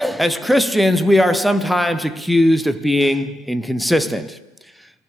As Christians, we are sometimes accused of being inconsistent.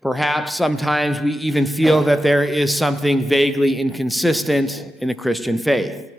Perhaps sometimes we even feel that there is something vaguely inconsistent in the Christian faith.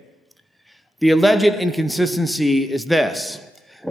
The alleged inconsistency is this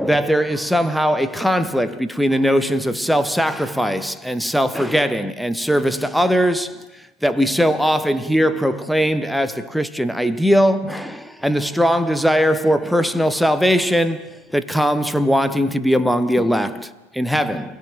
that there is somehow a conflict between the notions of self sacrifice and self forgetting and service to others that we so often hear proclaimed as the Christian ideal and the strong desire for personal salvation that comes from wanting to be among the elect in heaven.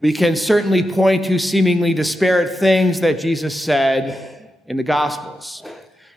We can certainly point to seemingly disparate things that Jesus said in the Gospels.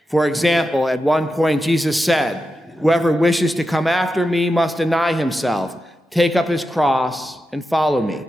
For example, at one point, Jesus said, Whoever wishes to come after me must deny himself, take up his cross, and follow me.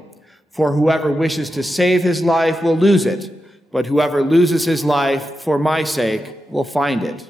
For whoever wishes to save his life will lose it, but whoever loses his life for my sake will find it.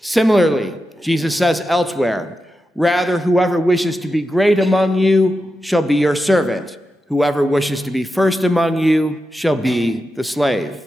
Similarly, Jesus says elsewhere, Rather, whoever wishes to be great among you shall be your servant. Whoever wishes to be first among you shall be the slave.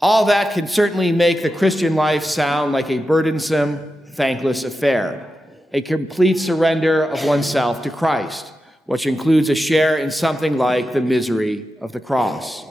All that can certainly make the Christian life sound like a burdensome, thankless affair, a complete surrender of oneself to Christ, which includes a share in something like the misery of the cross.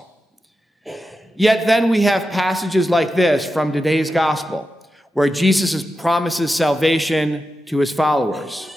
Yet then we have passages like this from today's gospel, where Jesus promises salvation to his followers.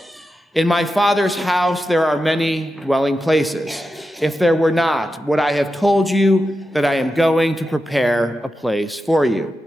In my Father's house there are many dwelling places. If there were not, would I have told you that I am going to prepare a place for you?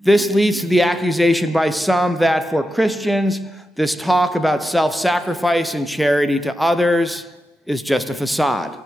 This leads to the accusation by some that for Christians, this talk about self sacrifice and charity to others is just a facade,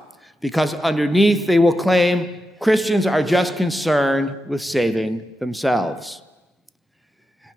because underneath they will claim Christians are just concerned with saving themselves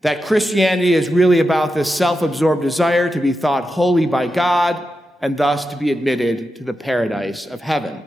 that Christianity is really about this self absorbed desire to be thought holy by God and thus to be admitted to the paradise of heaven.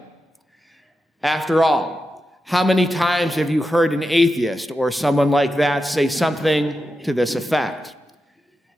After all, how many times have you heard an atheist or someone like that say something to this effect?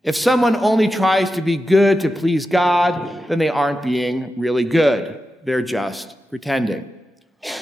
If someone only tries to be good to please God, then they aren't being really good. They're just pretending.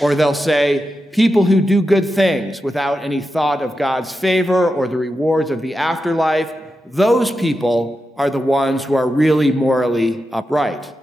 Or they'll say, people who do good things without any thought of God's favor or the rewards of the afterlife, those people are the ones who are really morally upright.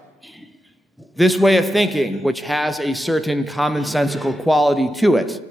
This way of thinking, which has a certain commonsensical quality to it,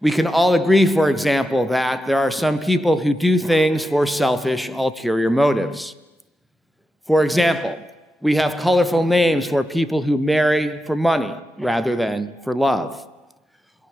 we can all agree, for example, that there are some people who do things for selfish, ulterior motives. For example, we have colorful names for people who marry for money rather than for love.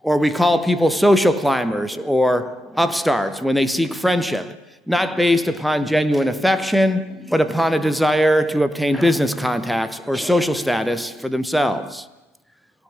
Or we call people social climbers or upstarts when they seek friendship, not based upon genuine affection, but upon a desire to obtain business contacts or social status for themselves.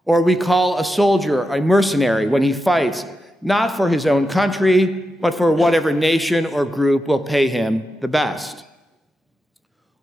Or we call a soldier a mercenary when he fights, not for his own country, but for whatever nation or group will pay him the best.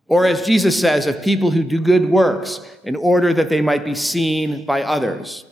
Or as Jesus says, of people who do good works in order that they might be seen by others.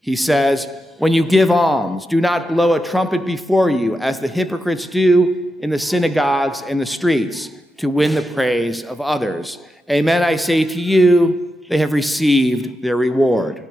He says, when you give alms, do not blow a trumpet before you as the hypocrites do in the synagogues and the streets to win the praise of others. Amen, I say to you, they have received their reward.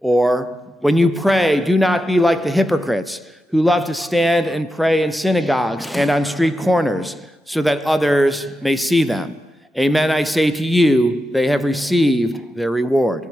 Or when you pray, do not be like the hypocrites who love to stand and pray in synagogues and on street corners so that others may see them. Amen, I say to you, they have received their reward.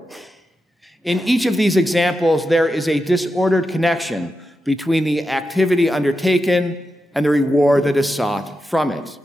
In each of these examples, there is a disordered connection between the activity undertaken and the reward that is sought from it.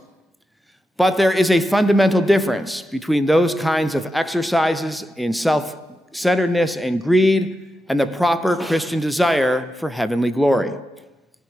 But there is a fundamental difference between those kinds of exercises in self centeredness and greed and the proper Christian desire for heavenly glory.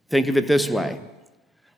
Think of it this way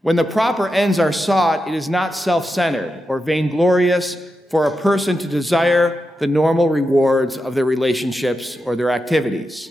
when the proper ends are sought, it is not self centered or vainglorious for a person to desire the normal rewards of their relationships or their activities.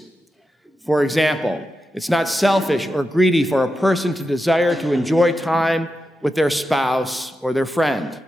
For example, it's not selfish or greedy for a person to desire to enjoy time with their spouse or their friend.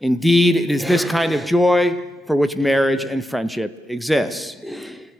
Indeed, it is this kind of joy for which marriage and friendship exists.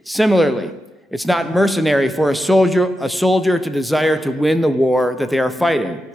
Similarly, it's not mercenary for a soldier, a soldier to desire to win the war that they are fighting.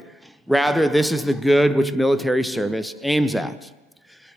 Rather, this is the good which military service aims at.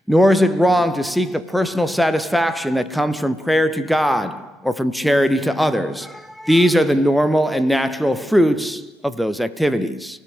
Nor is it wrong to seek the personal satisfaction that comes from prayer to God or from charity to others. These are the normal and natural fruits of those activities.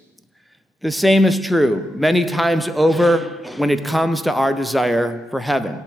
The same is true many times over when it comes to our desire for heaven.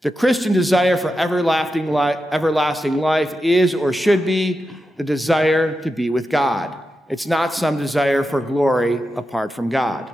The Christian desire for everlasting life, everlasting life is or should be the desire to be with God. It's not some desire for glory apart from God.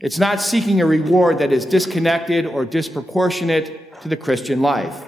It's not seeking a reward that is disconnected or disproportionate to the Christian life.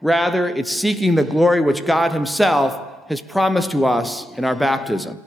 Rather, it's seeking the glory which God Himself has promised to us in our baptism.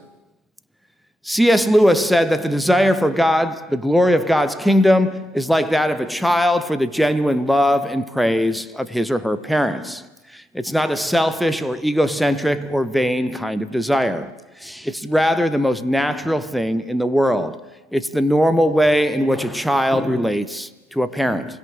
C.S. Lewis said that the desire for God, the glory of God's kingdom, is like that of a child for the genuine love and praise of his or her parents. It's not a selfish or egocentric or vain kind of desire. It's rather the most natural thing in the world. It's the normal way in which a child relates to a parent.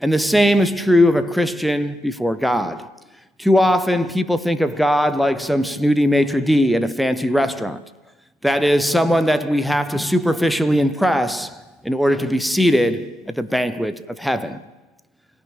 And the same is true of a Christian before God. Too often, people think of God like some snooty maitre d' at a fancy restaurant. That is, someone that we have to superficially impress in order to be seated at the banquet of heaven.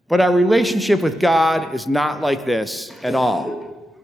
But our relationship with God is not like this at all.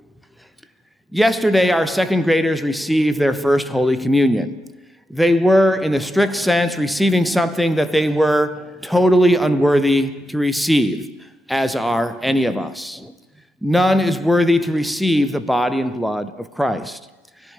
Yesterday, our second graders received their first Holy Communion. They were, in the strict sense, receiving something that they were totally unworthy to receive, as are any of us. None is worthy to receive the body and blood of Christ.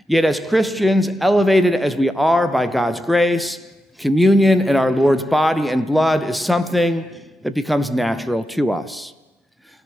Yet, as Christians, elevated as we are by God's grace, communion and our Lord's body and blood is something that becomes natural to us.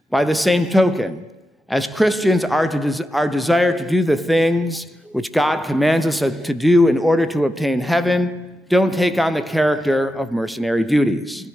By the same token, as Christians, our, des- our desire to do the things which God commands us to do in order to obtain heaven don't take on the character of mercenary duties.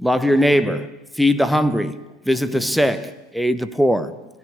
Love your neighbor, feed the hungry, visit the sick, aid the poor.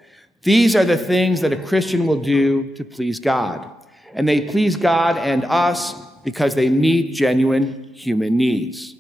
These are the things that a Christian will do to please God. And they please God and us because they meet genuine human needs.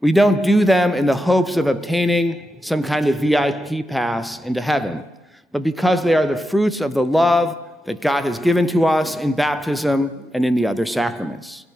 We don't do them in the hopes of obtaining some kind of VIP pass into heaven, but because they are the fruits of the love that God has given to us in baptism and in the other sacraments.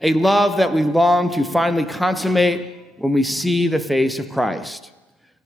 A love that we long to finally consummate when we see the face of Christ.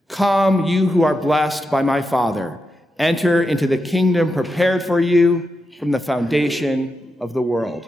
Come, you who are blessed by my Father enter into the kingdom prepared for you from the foundation of the world.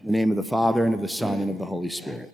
In the name of the Father, and of the Son, and of the Holy Spirit.